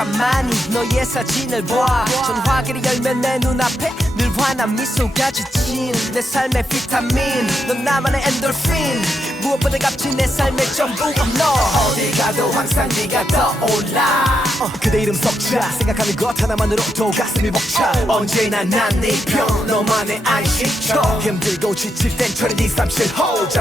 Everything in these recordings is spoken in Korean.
오랜만이 너의 사진을 봐 전화기를 열면 내 눈앞에 늘 환한 미소가 지친 내 삶의 비타민. 넌 나만의 엔돌핀. 무엇보다 값진 내 삶의 전부가 너 어디 가도 항상 네가 떠올라. 어, 그대 이름 석자. 생각하는 것 하나만으로도 가슴이 벅차. 언제나 난네편 너만의 안식처. 힘들고 지칠 땐 철이 네 삼칠 호자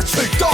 출동.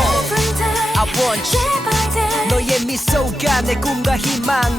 I want you. 너의 미소가 내 꿈과 희망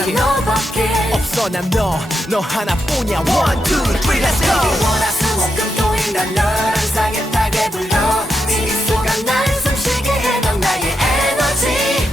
밖에 너밖에. 없어 난 너 너 하나뿐이야. One, two, three, let's go. 월화수목금 토일 난널 항상 애타게 불러. 네 미소가 날 숨쉬게 해넌 나의 에너지.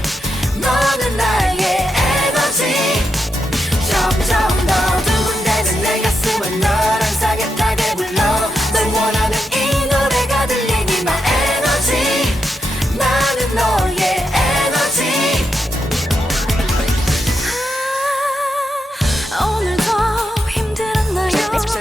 너는 나의 에너지. 점점 더 두근대는 내 가슴을 널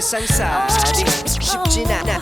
세상 살이 쉽진 않아.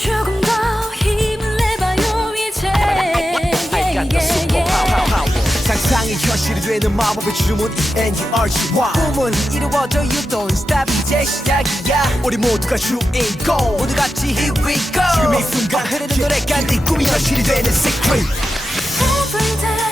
조금 더 힘을 내봐요 이제. I got the super power, power. 상상이 현실이 되는 마법의 주문 E-N-U-R-G-Y 꿈은 이루어져 You don't stop 이제 시작이야. 우리 모두가 주인공. 모두 같이 Here we go. 지금 이 순간 흐르는 노래가 네 꿈이 현실이 되는 secret.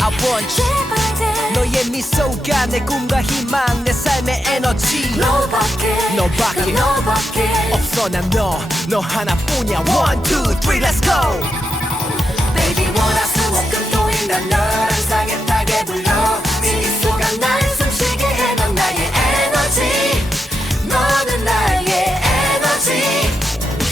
I want you. 제발 돼 너의 미소가 내 꿈과 희망 내 삶의 에너지. 너밖에 너밖에 너밖에. 없어 난 너 너 하나뿐이야. One, two, three, let's go